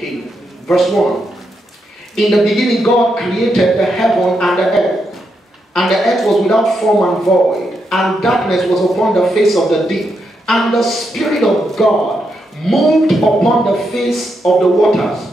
Okay. Verse 1. In the beginning, God created the heaven and the earth. And the earth was without form and void, and darkness was upon the face of the deep. And the Spirit of God moved upon the face of the waters.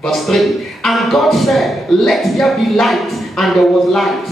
Verse 3 And God said, Let there be light, and there was light.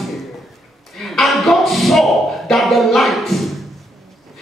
And God saw that the light,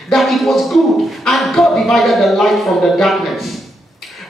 that it was good, and God divided the light from the darkness.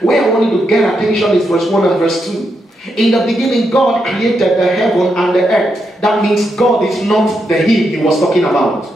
Where I want you to get attention is verse 1 and verse 2. In the beginning, God created the heaven and the earth. That means God is not the Him he was talking about.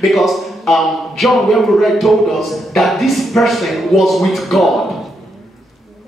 Because um, John, when we read, told us that this person was with God.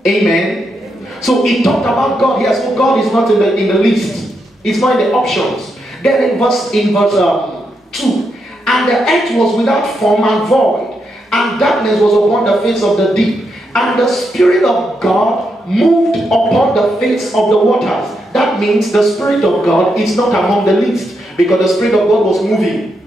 Amen. So he talked about God here. So God is not in the in the list. It's not in the options. Then in verse in verse um, two, and the earth was without form and void, and darkness was upon the face of the deep, and the spirit of God moved upon the face of the waters. That means the spirit of God is not among the least, because the spirit of God was moving.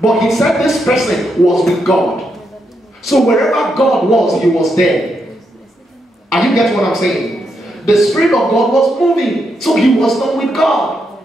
But he said this person was with God. So wherever God was, he was there. Are you get what I'm saying? The Spirit of God was moving. So he was not with God.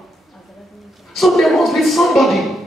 So there must be somebody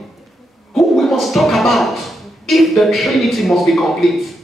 we must talk about if the Trinity must be complete.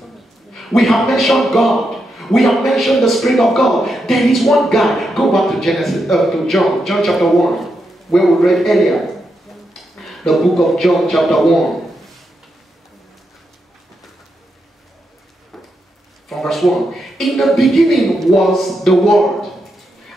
We have mentioned God. We have mentioned the Spirit of God. There is one God. Go back to Genesis, uh, to John, John chapter 1, where we read earlier. The book of John, chapter 1. From verse 1. In the beginning was the Word,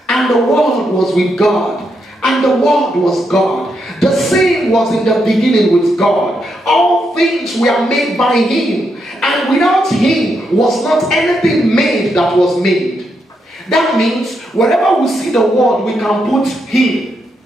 and the Word was with God, and the Word was God. The same was in the beginning with God. All things were made by Him, and without Him was not anything made that was made. That means wherever we see the word, we can put Him.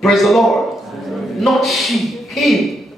Praise the Lord. Not she, Him.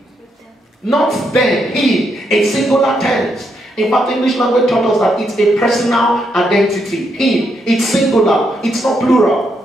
Not them, Him. A singular tense. In fact, English language taught us that it's a personal identity. Him. It's singular. It's not plural.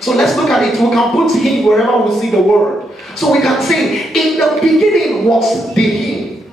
So let's look at it. We can put him wherever we see the word. So we can say, in the beginning was the him.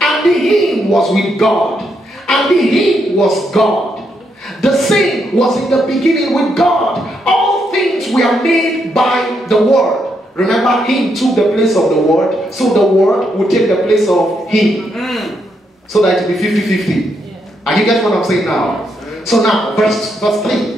And the him was with God. And the him was God. The same was in the beginning with God. All things were made by the word. Remember, him took the place of the word. So the word would take the place of him so that it will be 50 50. Are you getting what I'm saying now? So now, verse, verse 3.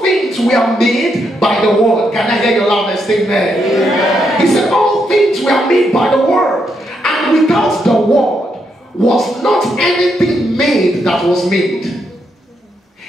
All things were made by the word. Can I hear your loudest amen? He said, All things were made by the word. And without the word was not anything made that was made.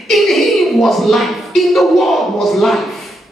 In him was life. In the word was life.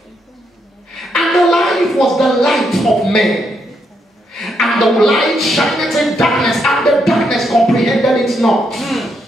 And the life was the light of men. And the light shineth in darkness, and the darkness comprehended it not. Hmm.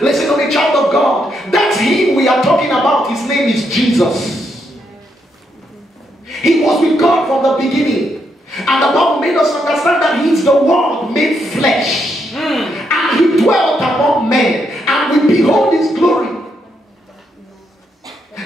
Listen to the child of God. That's him we are talking about. His name is Jesus. He was with God from the beginning. And the Bible made us understand that He's the Word made flesh. Hmm. And He dwelt among men. And we behold His glory.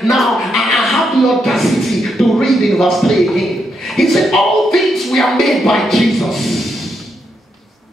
Now, I I have the audacity to read in verse 3 again. He said, All things were made by Jesus.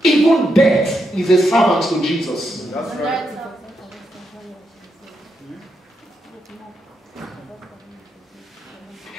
Even death is a servant to Jesus. That's right.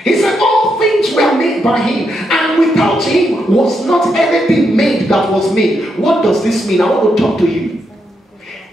He said, All things were made by him, and without him was not anything made that was made. What does this mean? I want to talk to you.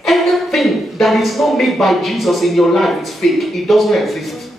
Anything that is not made by Jesus in your life is fake, it doesn't exist.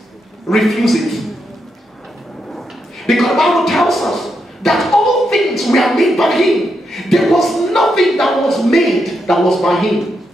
Refuse it. Because the Bible tells us that all things were made by him. There was nothing that was made that was by him.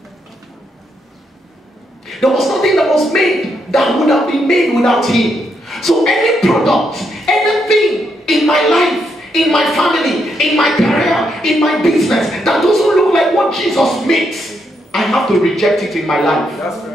There was nothing that was made that would have been made without him. So any product, anything in my life, in my family, in my career, in my business that doesn't look like what Jesus makes, I have to reject it in my life. That's.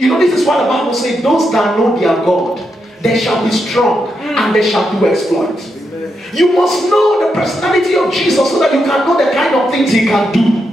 You know, this is what the Bible says those that know their God, they shall be strong and they shall do exploits. You must know the personality of Jesus so that you can know the kind of things he can do.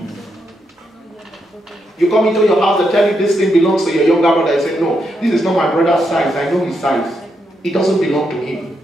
You come into your house, and tell you this thing belongs to your younger brother. You say, No, this is not my brother's size. I know his size. It doesn't belong to him.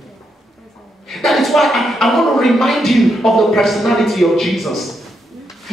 That is why I, I want to remind you of the personality of Jesus.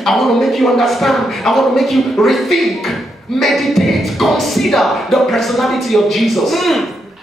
I want to make you understand. I want to make you rethink, meditate, consider the personality of Jesus. Mm.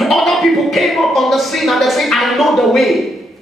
Other people came up on the scene and they say, I know the way.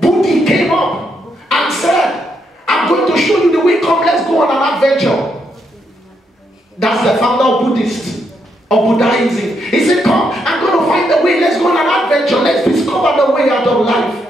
Buddhi came up and said, I'm going to show you. Come, let's go on an adventure. That's the founder of Buddhist of Buddhism. He said, Come, I'm going to find the way. Let's go on an adventure. Let's discover the way out of life.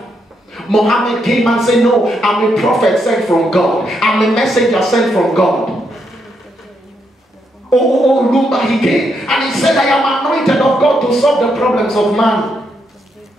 Muhammad came and said, No, I'm a prophet sent from God. I'm a messenger sent from God. Oh, oh, oh, Lumba, he came and he said, I am anointed of God to solve the problems of man.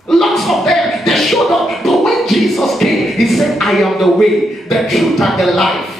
Lots of them, they showed up. But when Jesus came, he said, I am the way, the truth, and the life.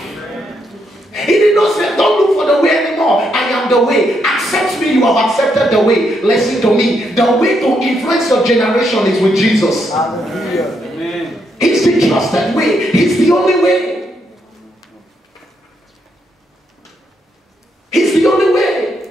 He did not say, Don't look for the way anymore. I am the way. Accept me. You have accepted the way. Listen to me. The way to influence your generation is with Jesus. Hallelujah. Amen. He's the trusted way. He's the only way. He's the only way.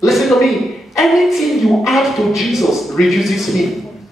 Listen to me. Anything you add to Jesus reduces him.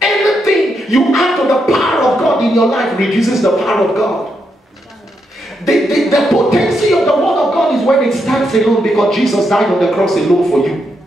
Anything you add to the power of God in your life reduces the power of God. The, the, the potency of the word of God is when it stands alone because Jesus died on the cross alone for you.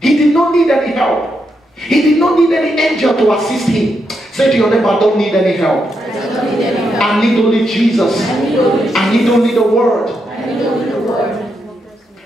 He did not need any help. He did not need any angel to assist him. Say to your neighbor, I don't need any help. I, need, only Jesus. I need only, I need only the word. I need only the word.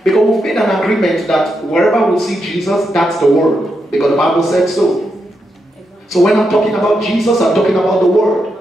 Because we've made an agreement that wherever we see Jesus, that's the word. Because the Bible said so. So when I'm talking about Jesus, I'm talking about the word.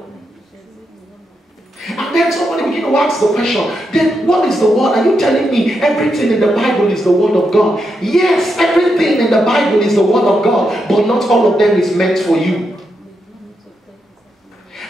And then somebody begin to ask the question, then what is the word? Are you telling me everything in the Bible is the word of God? Yes, everything in the Bible is the word of God, but not all of them is meant for you.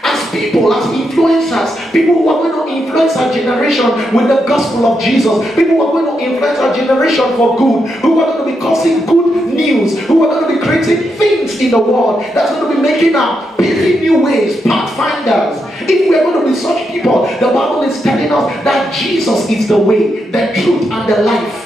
As people, as influencers, people who are going to influence our generation with the gospel of Jesus, people who are going to influence our generation for good, who are going to be causing good news, who are going to be creating things in the world that's going to be making our paving new ways, pathfinders. If we are going to be such people, the Bible is telling us that Jesus is the way, the truth, and the life.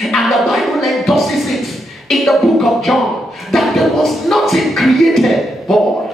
And the Bible endorses it in the book of John that there was nothing created but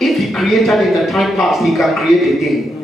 if he created in the time past, he can create again.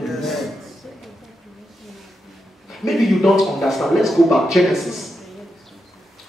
Maybe you don't understand. Let's go back. Genesis.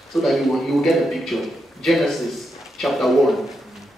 So that you will, you will get the picture. Genesis chapter 1.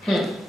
Hmm.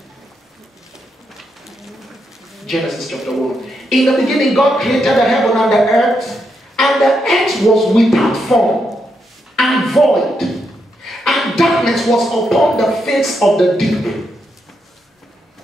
Genesis chapter 1. In the beginning, God created the heaven and the earth, and the earth was without form and void, and darkness was upon the face of the deep.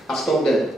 I stopped there.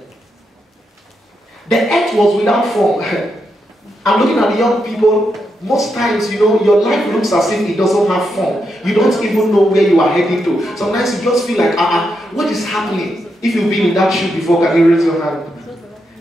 The earth was without form. I'm looking at the young people. Most times, you know, your life looks as if it doesn't have form. You don't even know where you are heading to. Sometimes you just feel like, uh, uh what is happening? If you've been in that shoe before, can you raise your hand?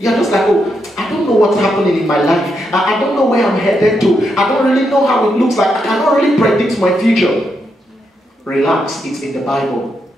You're just like, oh, I don't know what's happening in my life. I, I don't know where I'm headed to. I don't really know how it looks like. I cannot really predict my future. Relax, it's in the Bible.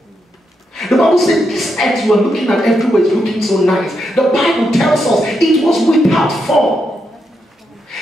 The Bible said this earth you are looking at everywhere is looking so nice. The Bible tells us it was without form.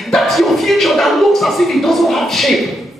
That's your future that looks as if it doesn't have shape.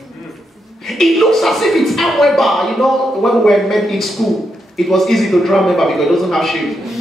It looks as if it's Amoeba. You know, when we were met in school, it was easy to draw Amoeba because it doesn't have shape.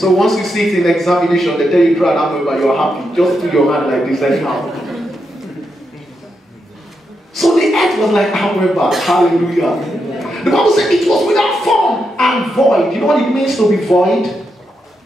So once you see it in examination, they tell you draw an arm you're happy. Just put your hand like this anyhow. So the earth was like however, hallelujah. The Bible said it was without form and void. You know what it means to be void?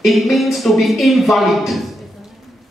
It means to be invalid.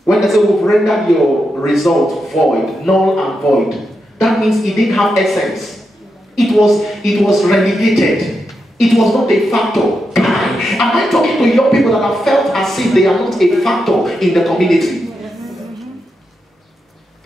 When they say we've rendered your result void, null and void, that means it didn't have essence. It was it was relegated. It was not a factor. Am I talking to young people that have felt as if they are not a factor in the community?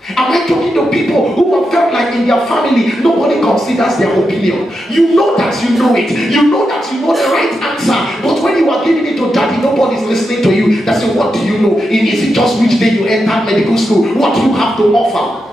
Am I talking to people who have felt like in their family nobody considers their opinion? You know that you know it. You know that you know the right answer. But when you are giving it to daddy, nobody's listening to you. That's what do you know? Is it just which day you enter medical school? What you have to offer?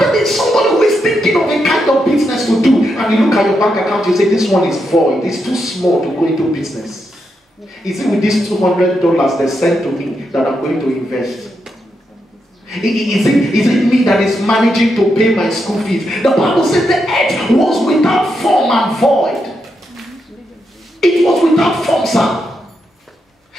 Then there's somebody who is thinking of a kind of business to do, and you look at your bank account, you say, This one is void, it's too small to go into business. Is it with these $200 they sent to me that I'm going to invest? Is it, is it me that is managing to pay my school fees? The Bible says the earth was without form and void. It was without form, sir.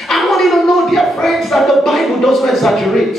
I want you to know, dear friends, that the Bible doesn't exaggerate.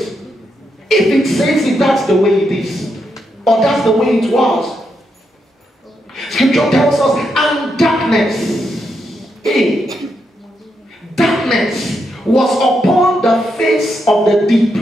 If it says it, that's the way it is. Or that's the way it was. Scripture tells us, and darkness, hey, darkness was upon the face of the deep.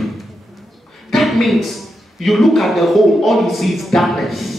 That means you look at the whole, all you see is darkness.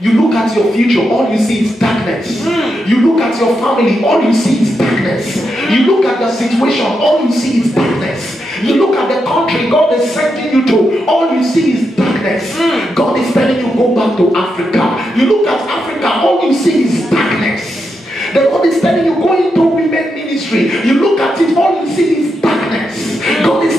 You look at your future, all you see is darkness. You look at your family, all you see is darkness. You look at the situation, all you see is darkness. You look at the country God is sending you to, all you see is darkness. God is telling you go back to Africa. You look at Africa, all you see is darkness. The God is telling you go into women ministry. You look at it, all you see is darkness. God is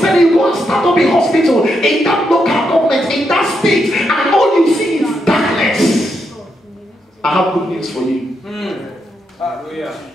telling you go and start up a hospital in that local government, in that state, and all you see is darkness. I have good news for you. Mm. Hallelujah.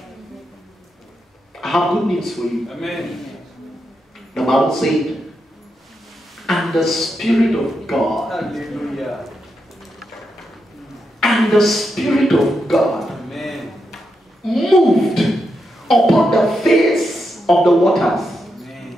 I have good news for you. Amen. The Bible said, and the Spirit of God, Hallelujah. and the Spirit of God Amen. moved upon the face of the waters. Amen.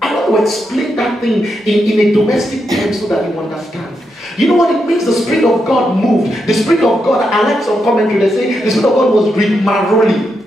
I want to explain that thing in, in a domestic term so that you understand. You know what it means? The Spirit of God moved. The Spirit of God, I like some commentary, they say the Spirit of God was rigmarole.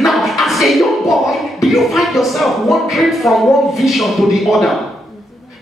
Now, as a young boy, do you find yourself wandering from one vision to the other?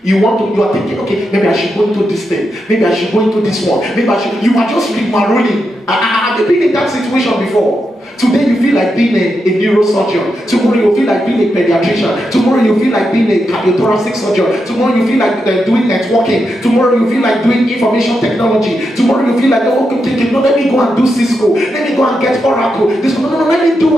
You want to, you are thinking, okay, maybe I should go into this thing, maybe I should go into this one, maybe I should. You are just rigmaroling. I- I- Have you been in that situation before? Today you feel like being a, a neurosurgeon. Tomorrow you feel like being a pediatrician. Tomorrow you feel like being a cardiothoracic surgeon. Tomorrow you feel like uh, doing networking. Tomorrow you feel like doing information technology. Tomorrow you feel like, oh, okay, okay, no, let me go and do Cisco. Let me go and get Oracle. This no, no, no, let me do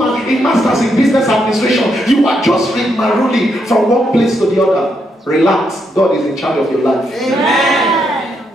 a, a master's in business administration. You are just rigmaroling from one place to the other. Relax. God is in charge of your life. Amen.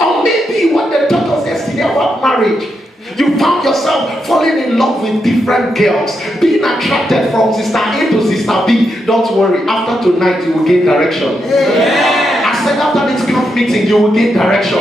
Or maybe what they taught us yesterday about marriage. You found yourself falling in love with different girls, being attracted from sister A to sister B. Don't worry, after tonight you will gain direction. I said after this camp meeting you will gain direction.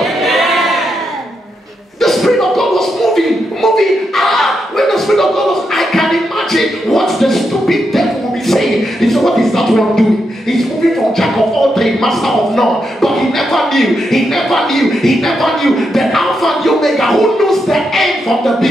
The Spirit of God was moving, moving. Ah, when the Spirit of God was, I can imagine what the stupid devil will be saying. He said, What is that one doing? He's moving from Jack of all trades, master of none. But he never knew, he never knew, he never knew the Alpha and Omega, who knows the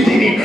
end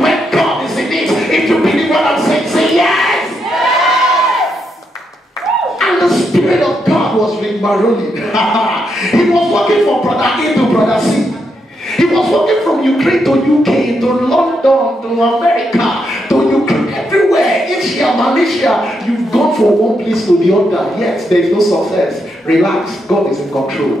place to the other, yet there is no success. Relax, God is in control.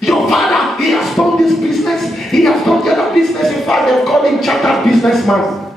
Your father, he has done this business, he has done the other business. In fact, they've called him chartered businessman.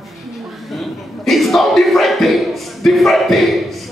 He's done different things, different things.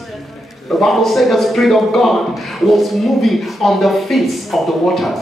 The Bible said the Spirit of God was moving on the face of the waters.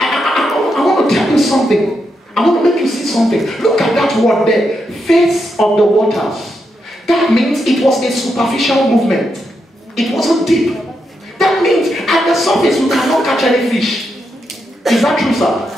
I, I- I- I want to tell you something. I want to make you see something. Look at that word there face of the waters. That means it was a superficial movement, it wasn't deep. That means at the surface you cannot catch any fish. Is that true, sir?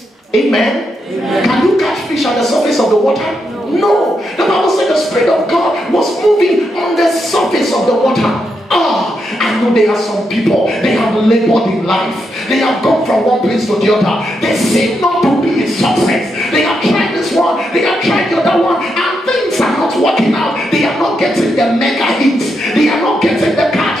Amen. Can you catch fish at the surface of the water? No. The Bible said the Spirit of God was moving on the surface of the water. Ah, I know there are some people, they have labored in life. They have gone from one place to the other. They seem not to be a success. They have tried this one, they have tried the other one, and things are not working out. They are not getting the mega hits. They are not getting the catch.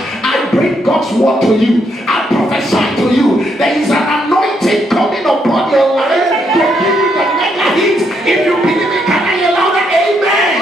I bring God's word to you. I prophesy to you. There is an anointing coming upon your life to give you the mega hit. If you believe it, can I louder? Amen.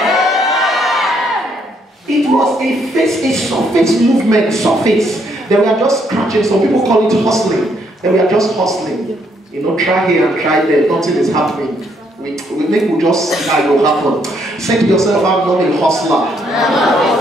It was a face, a surface movement, surface. They were just scratching. Some people call it hustling. They were just hustling. You know, try here and try there. Nothing is happening. We, we think we just how it will happen. Say to yourself, I'm not a hustler.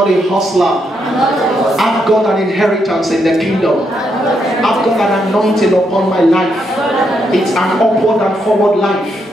Not a hustler. I've got an inheritance in the kingdom. I've got an anointing upon my life. It's an upward and forward life.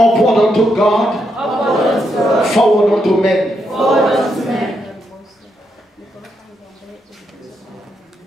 Upward unto God, forward unto men.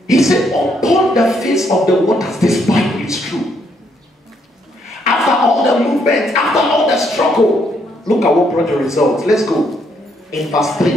He said, upon the face of the waters, this Bible is true. After all the movement, after all the struggle, look at what brought the results. Let's go. In verse 3.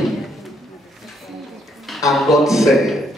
And God said,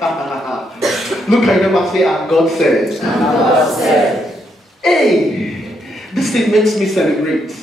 Look at them and say, and God said. Hey, this thing makes me celebrate.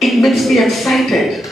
It makes me excited.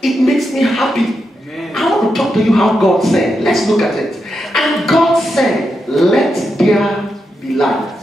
It makes me happy. Amen. I want to talk to you how God said. Let's look at it. And God said, Let there be light.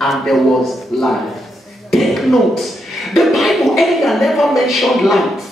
And there was light. Take note. The Bible earlier never mentioned light.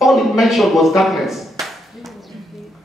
All it mentioned was darkness.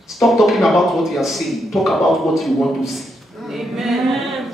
Stop talking about what you are seeing. Talk about what you want to see. Amen.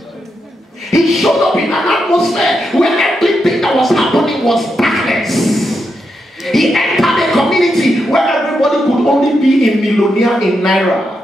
He showed up in an atmosphere where everything that was happening was darkness. He entered a community where everybody could only be a millionaire in Naira.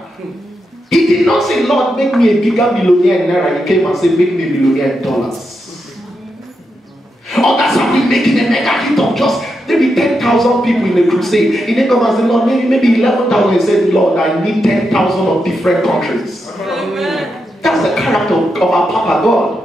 He did not say, Lord, make me a bigger millionaire in Naira. He came and said, make me a millionaire in dollars. Mm-hmm. Others have making a mega hit of just maybe 10,000 people in the crusade. He didn't come and say, Lord, maybe, maybe 11,000. He said, Lord, I need 10,000 of different countries. Amen. That's the character of our Papa God.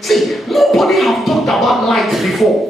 See, nobody have talked about light before.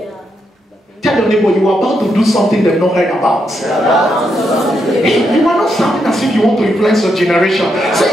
Tell your neighbor you are about to do something they've not heard about. Hey, you are not sounding as if you want to influence your generation. Say,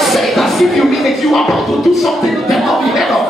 say it as if you mean it. You are about to do something they've not been heard of.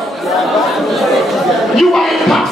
You are a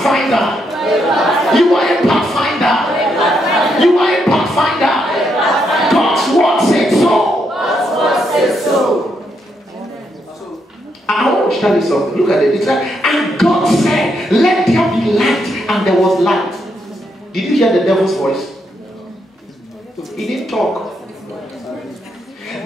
pathfinder. You are a pathfinder. You are a pathfinder. God's word said so. I want to tell you something. Look at it. It's like, and God said, Let there be light, and there was light. Did you hear the devil's voice? He didn't talk.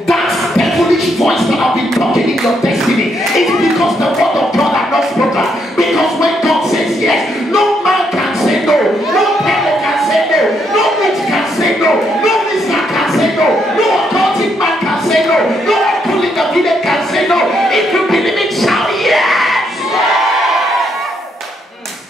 That devilish voice that I've been talking in your destiny is because the word of God has not spoken. Because when God says yes, no man can say no, no parent can say no, no witch can say no, no wizard can say no, no occultic man can say no, no uncle in the village can say no. If you believe it, shout yes!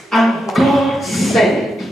And God said,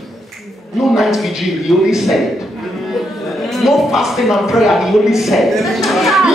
no night vigil, he only said. No fasting and prayer, he only said.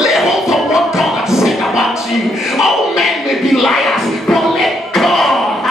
Lay hold of what God has said about you. All men may be liars, but let God.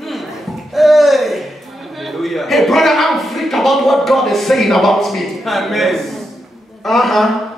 Hey. Hallelujah. hey, brother, I'm freaked about what God is saying about me. Amen. Uh huh.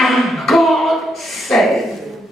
And God said,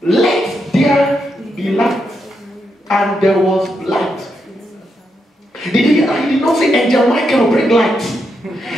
Let there be light. And there was light. Did you hear that? He did not say, Angel Michael, bring light.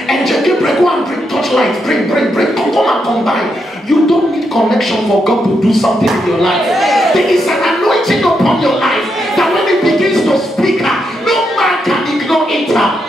Angel Gabriel, go and bring touchlight. Bring, bring, bring. Come, come and combine. You don't need connection for God to do something in your life. There is an anointing upon your life that when it begins to speak, ah, no man can ignore it. ah.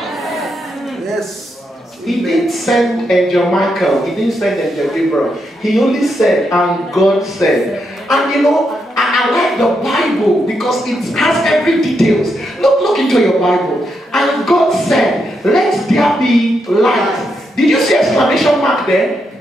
Yes. He didn't send Angel Michael. He didn't send Angel Gabriel. He only said, and God said. And you know, I, I like the Bible because it has every details. Look, look into your Bible. And God said, let there be light. Did you see exclamation mark there?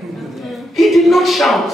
He did not shout.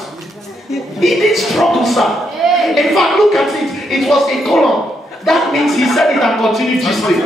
He didn't struggle, sir. In fact, look at it. It was a column. That means he said it and continued to speak.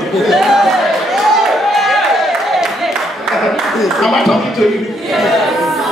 Am I talking to you?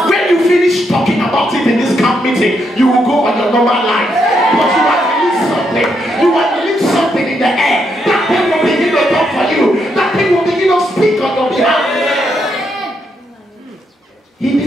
When you finish talking about it in this camp meeting, you will go on your normal life. But you are released something. You are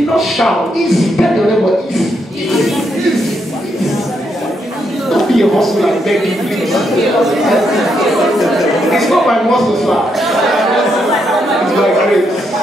not shout. Easy. Tell your neighbor easy. Easy. Easy. Don't be a I beg you, please. It's not my muscle, sir. It's by grace.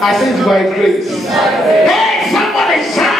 I say it's by grace. Hey, somebody shout!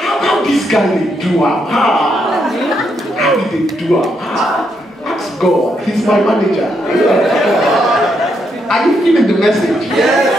How, how this guy they do am? How? Did they do? How? God. He's my manager. Are you feeling the message? Yes.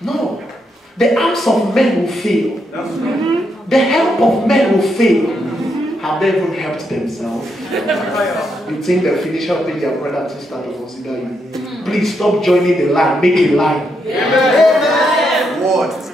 No. The arms of men will fail. The help of men will fail. have they even helped themselves? you think they finish helping their brother and sister to consider you? Please stop joining the line, make a line. Amen. Word.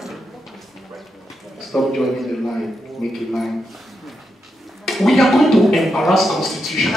Stop joining the line, make a line. We are going to embarrass constitution.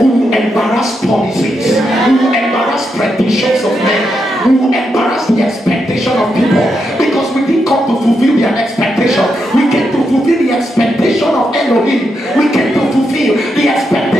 We will embarrass policies. We will embarrass predictions of men. We will embarrass the expectation of people because we didn't come to fulfill their expectation. We came to fulfill the expectation of Elohim. We came to fulfill the expectation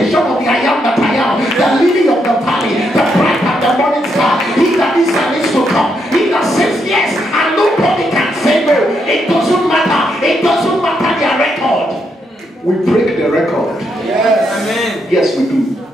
record. Yes. Amen. Yes, we do.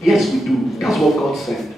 Yes, we do. That's what God said.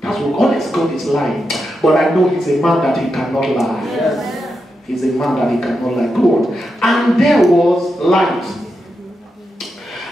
That's what honest God is lying. But I know He's a man that He cannot lie. He's a man that He cannot lie. Go on. And there was light.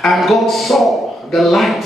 And God saw the light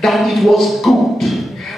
that it was good.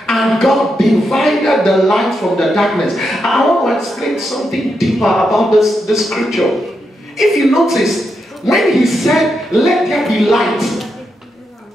And God divided the light from the darkness. I want to explain something deeper about this, this scripture. If you notice, when he said, Let there be light,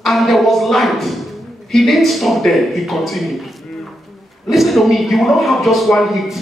and there was light, he didn't stop there, he continued. Listen to me, you will not have just one hit.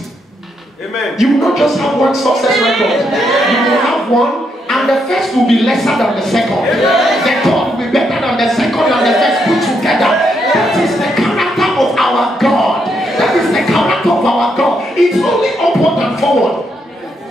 Amen. You will not just have one success record. You will have one, and the first will be lesser than the second. The third will be better than the second and the first put together. That is the character of our God. That is the character of our God. It's only upward and forward.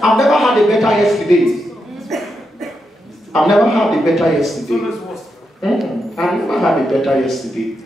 I've never had a better yesterday. I've never had a better yesterday. Mm, I never had a better yesterday.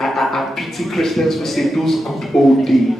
I, I, I pity Christians who say those good old days.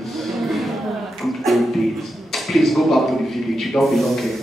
Good old days. Please go back to the village. You don't belong here.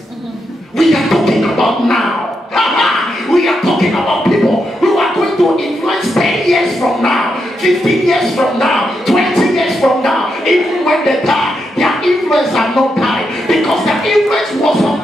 We are talking about now. we are talking about people who are going to influence 10 years from now, 15 years from now, 20 years from now. Even when they die, their influence have not died because their influence was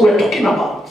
we're talking about.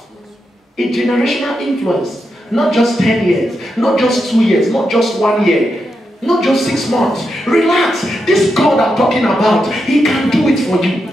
A generational influence. Not just 10 years, not just two years, not just one year, not just six months. Relax. This God I'm talking about, He can do it for you.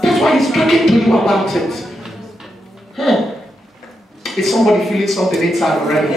That's why He's talking to you about it. Hmm. Is somebody feeling something inside already?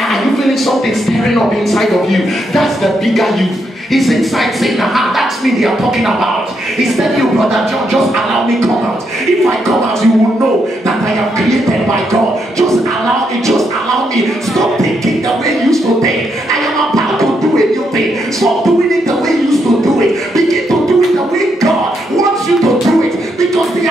Are you feeling something stirring up inside of you? That's the bigger you. He's inside saying, ah, that's me they are talking about. He's telling you, brother John, just allow me come out. If I come out, you will know that I am created by God. Just allow me, just allow me. Stop thinking the way you used to think. I am about to do a new thing. Stop doing it the way you used to do it. Begin to do it the way God wants you to do it. Because the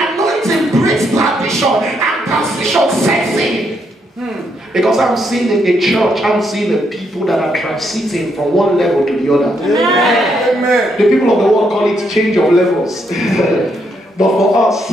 anointing breaks transition and transition sets in. Because I'm seeing in a church, I'm seeing the people that are transiting from one level to the other. Amen. The people of the world call it change of levels. but for us,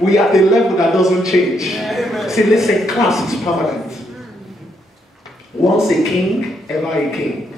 we are the level that doesn't change. See, listen, class is permanent. Once a king, ever a king.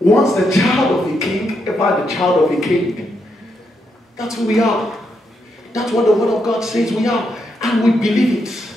Once the child of a king, ever the child of a king. That's who we are. That's what the word of God says we are. And we believe it.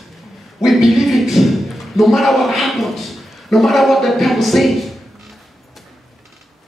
We believe it. No matter what happens, no matter what the devil says.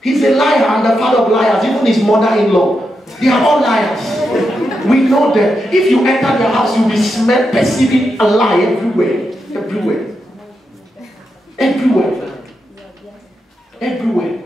He's a liar and the father of liars, even his mother-in-law. They are all liars. We know them. If you enter their house, you'll be smell, perceiving a lie everywhere. Everywhere. Everywhere. Everywhere.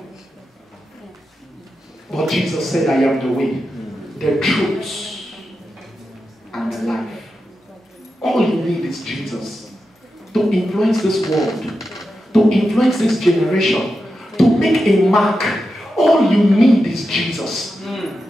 But Jesus said, I am the way, the truth, and the life. All you need is Jesus to influence this world, to influence this generation, to make a mark. All you need is Jesus.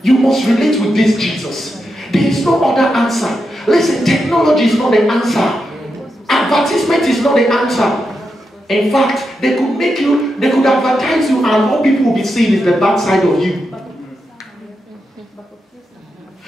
You must relate with this Jesus. There is no other answer. Listen, technology is not the answer. Advertisement is not the answer. In fact, they could make you, they could advertise you, and all people will be seeing is the bad side of you.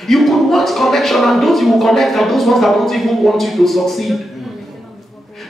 You could want connection, and those you will connect are those ones that don't even want you to succeed.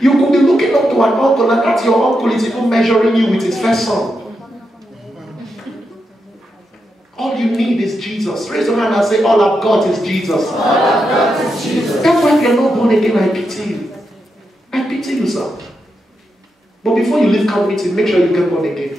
You could be looking up to an uncle, and that your uncle is even measuring you with his first son. All you need is Jesus. Raise your hand and say, All I've got is Jesus. All I've got is Jesus. That's why you're not born again, I pity you. I pity you, sir. But before you leave meeting, make sure you get born again.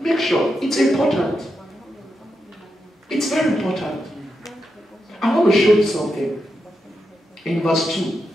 Make sure. It's important. It's It's very important. I want to show you something. In verse 2.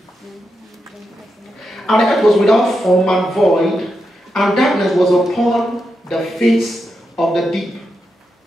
And the earth was without form and void, and darkness was upon the face of the deep.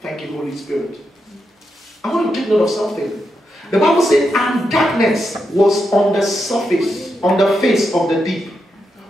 Thank you, Holy Spirit. I want to take note of something. The Bible says, and darkness was on the surface, on the face of the deep.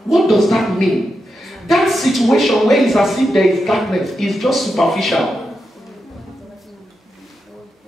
What does that mean? That situation where it's as if there is darkness is just superficial.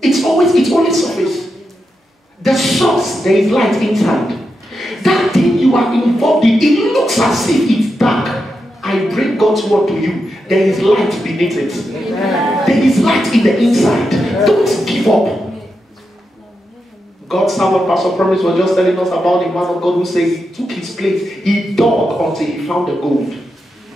It's always, it's only surface. The source, there is light inside. That thing you are involved in, it looks as if it's dark. I bring God's word to you. There is light beneath it. There is light in the inside. Don't give up. God's servant, Pastor Promise, was just telling us about the man of God who said he took his place. He dug until he found the gold.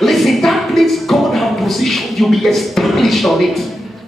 Listen, that place God has positioned you'll be established on it.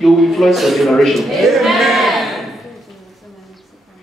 You will influence your generation. Amen.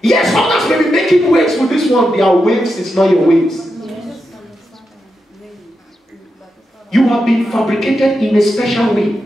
Yes, others may be making waves with this one. Their waves is not your waves. You have been fabricated in a special way.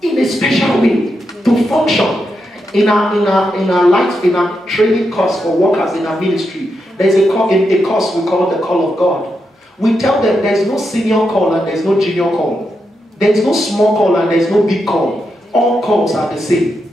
In a special way to function. In our in our in our life, in our training course for workers in our ministry, there's a, call, in a course we call the call of God. We tell them there's no senior call and there's no junior call. There's no small call and there's no big call. All calls are the same.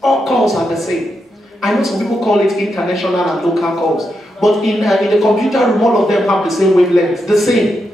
All calls are the same. I know some people call it international and local calls, but in, uh, in the computer room, all of them have the same wavelength, the same.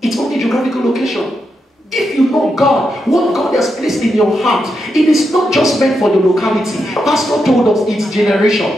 It's only geographical location. If you know God, what God has placed in your heart, it is not just meant for the locality. Pastor told us it's generation.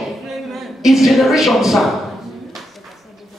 It's generation, sir.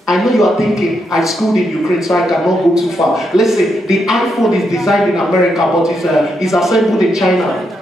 I know you are thinking, I schooled in Ukraine, so I cannot go too far. Listen, the iPhone is designed in America, but it's, uh, it's assembled in China.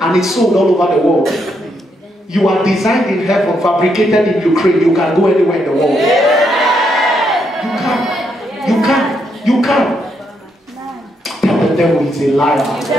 And it's sold all over the world. You are designed in heaven, fabricated in Ukraine. You can go anywhere in the world. You can. You can. You can. Tell the devil he's a liar. He's a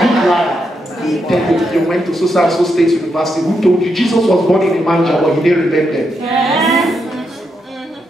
big liar. He tell you went to so and so state university. Who told you Jesus was born in a manger, but he didn't repent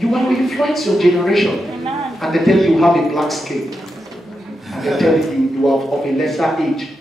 You will influence your generation. And they tell you you have a black skin. And they tell you you are of a lesser age.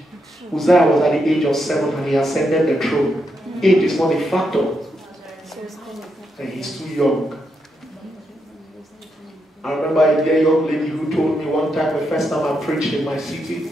Uzziah was at the age of seven and he ascended the throne. Age is not a factor. And he's too young. I remember a dear young lady who told me one time, the first time I preached in my city,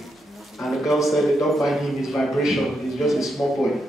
and the girl said, Don't mind him, his vibration, he's just a small boy.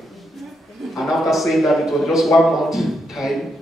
And after saying that, it was just one month time,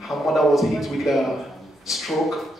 her mother was hit with a stroke.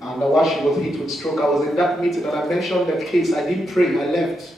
And while she was hit with stroke, I was in that meeting and I mentioned that case. I didn't pray, I left.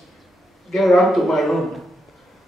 Get around to my room.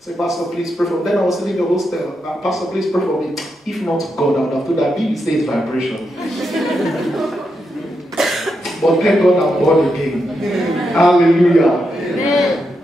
Say, Pastor, please pray for me. Then I was sitting in the hostel. Uh, Pastor, please pray for me. If not God, I would have told that Bible says vibration. but thank God I'm born again. Hallelujah.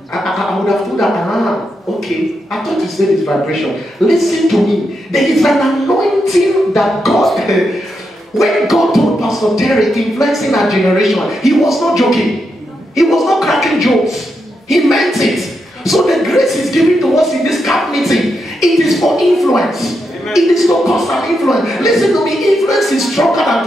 I, I, I would have told that, ah, okay. I thought you said it's vibration. Listen to me. There is an anointing that God, when God told Pastor Terry influencing our generation, he was not joking. He was not cracking jokes. He meant it. So the grace is given to us in this camp meeting. It is for influence. Amen. It is not constant influence. Listen to me. Influence is stronger than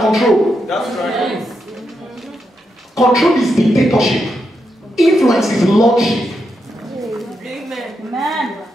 control. That's right. Control is dictatorship. Influence is lordship. Amen. Amen.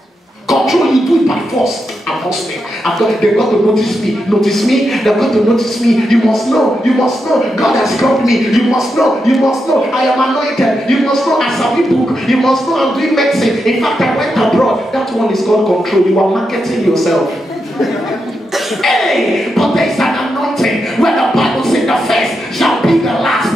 Control, you do it by force. I must me. Got, they've got to notice me. Notice me. They've got to notice me. You must know. You must know. God has called me. You must know. You must know. I am anointed. You must know. I sabi book. You must know. I'm doing medicine. In fact, I went abroad. That one is called control. You are marketing yourself. hey, but there is an anointing where the Bible says the first shall be the last,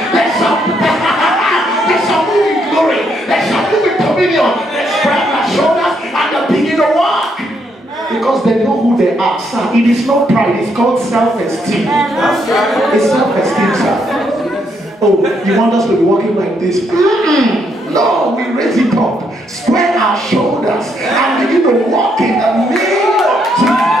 It's self-esteem, sir. Oh, you want us to be walking like this? Mm-mm. No, we raise it up, spread our shoulders, and begin to walk in the name of Jesus.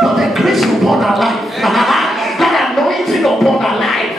But the grace upon our life, that anointing upon our life.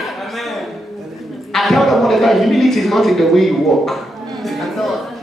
I tell them all the time, humility is not in the way you walk.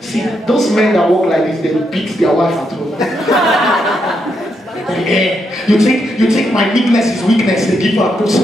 See, those men that walk like this, they beat their wife at home. yeah. You think you think my weakness is weakness, they give her a push.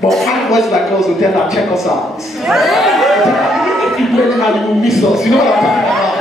but fine boys like us will tell her, check us out. if you do anyhow, you will miss us. You know what I'm talking about?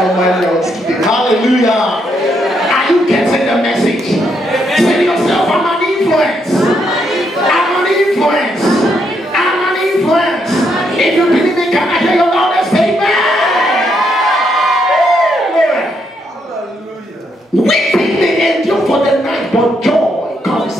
Oh my Lord. Hallelujah. Are you getting the message? Tell yourself, I'm an influence.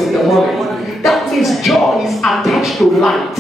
In the morning. That means joy is attached to light.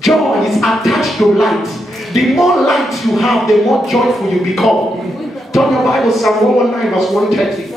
Joy is attached to light. The more light you have, the more joyful you become. Turn your Bible, Psalm 119, verse 130.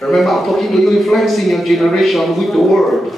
Remember, I'm talking to you, influencing your generation with the word.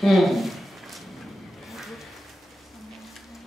Hmm.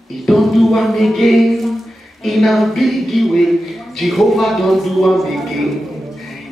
He don't do one again in a big way. Jehovah don't do one again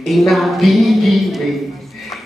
in a big way.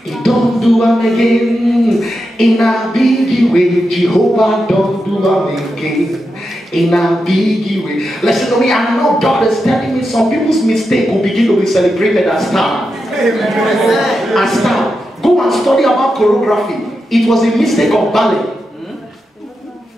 He don't do one again in a big way. Jehovah don't do again in a big way. Listen to me, I know God is telling me some people's mistake will begin to be celebrated as star. As star. Go and study about choreography. It was a mistake of ballet.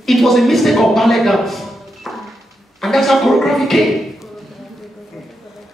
It was a mistake of ballet dance. And that's how choreography came.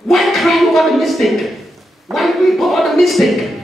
Why cry over the mistake? Why weep over the mistake?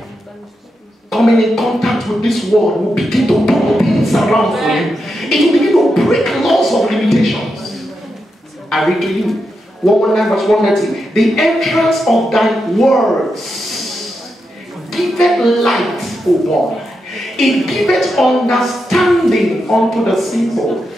Coming in contact with this world will begin to turn things around for you. It will begin to break laws of limitations. I read to you 119 verse 190. The entrance of thy words giveth light, O boy. It giveth understanding unto the simple.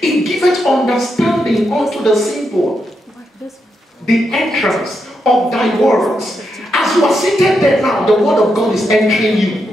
It giveth understanding unto the simple. The entrance of thy words. As you are seated there now, the word of God is entering you.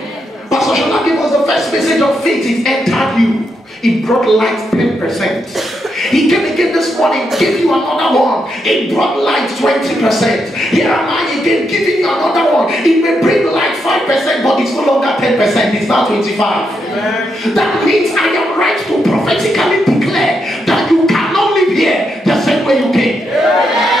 Pastor Shola gave us the first message of faith. It entered you. It brought light 10%. He came again this morning, gave you another one. It brought light 20%. Here am I again, giving you another one. It may bring light 5%, but it's no longer 10%, it's now 25. Amen. That means I am right to prophetically declare that you cannot live here the same way you came. I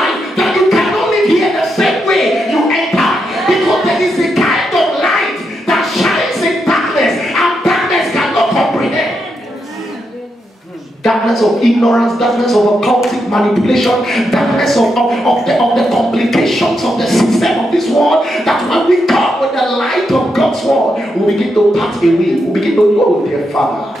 darkness of ignorance, darkness of occultic manipulation, darkness of, of, of, the, of the complications of the system of this world. That when we come with the light of God's word, we begin to pass away. We begin to go, dear Father.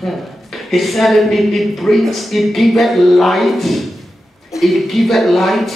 Hmm. He said it, it brings, it giveth light. It giveth light.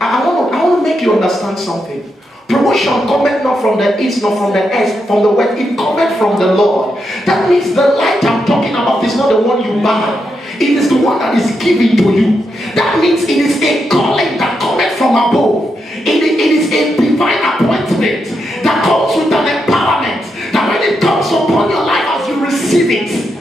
I, want to, I want to make you understand something. Promotion cometh not from the east, nor from the east, from the west. It cometh from the Lord. That means the light talking about is not the one you buy. It is the one that is given to you. That means it is a calling that cometh from above. It, it is a divine appointment that comes with an empowerment. That when it comes upon your life as you receive it,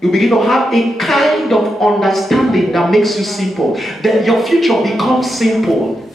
you begin to have a kind of understanding that makes you simple. Then your future becomes simple.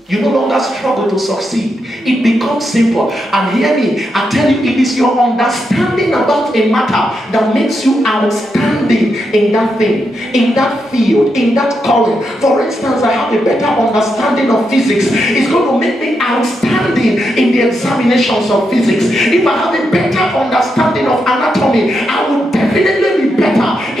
You no longer struggle to succeed. It becomes simple. And hear me, I tell you, it is your understanding about a matter that makes you outstanding in that thing, in that field, in that calling. For instance, I have a better understanding of physics. It's going to make me outstanding in the examinations of physics. If I have a better understanding of anatomy, I will definitely be better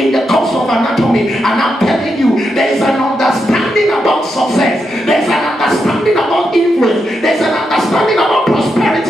in the course of anatomy. And I'm telling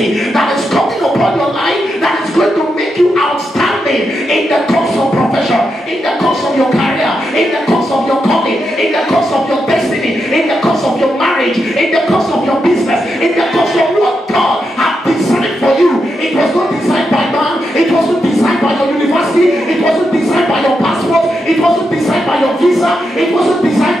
prophecy that is coming upon your life that is going to make you outstanding in the course of profession, in the course of your career, in the course of your calling, in the course of your destiny, in the course of your marriage, in the course of your business, in the course of what God has designed for you. It was not designed by man, it wasn't designed by your university, it wasn't designed by your passport, it wasn't designed by your visa, it wasn't designed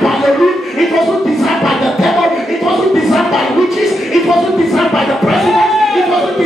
by your room, it wasn't designed by the devil, it wasn't designed by witches, it wasn't designed by the president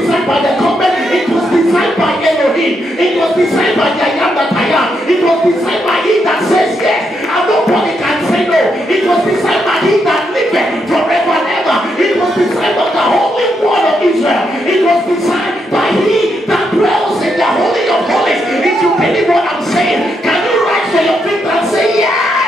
government. It was designed by Elohim. It was designed by the I am that I am. It was designed by he that says yes. And nobody can say no. It was designed by he that liveth forever and ever. It was designed by the Holy One of Israel. It was designed by he that dwells in the Holy of Holies. If you believe what I'm saying, can you rise to your feet and say yes?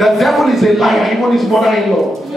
The devil is a liar, even his mother-in-law.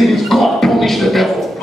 Say this, God punished the devil.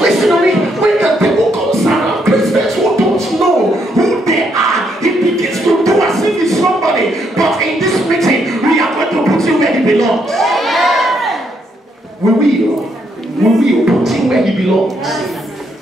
Listen to me, when the devil comes around, Christians who don't know who they are, he begins to do as if he's somebody. But in this meeting, we are going to put him where he belongs. We will. We will put him where he belongs.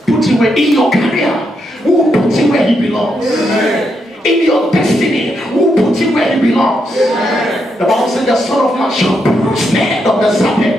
Put him where in your career. We will put him where he belongs. In your destiny, will put him where he belongs. The Bible says the Son of Man shall bruise the head of the serpent.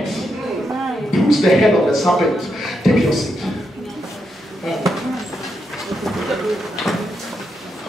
The head of the serpent. Take your seat.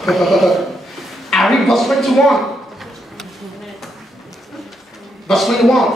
I read verse 21. Verse 21.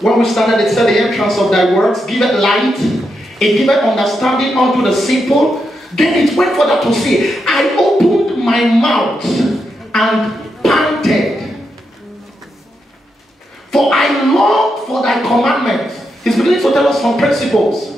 When we started, it said the entrance of thy words, give it light, it giveth understanding unto the simple. Then it went further to say, I opened my mouth and panted. For I long for thy commandments. He's beginning to tell us some principles.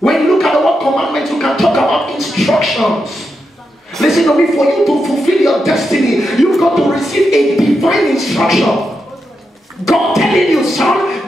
When you look at the word commandments, you can talk about instructions. Listen to me, for you to fulfill your destiny, you've got to receive a divine instruction. God telling you, son,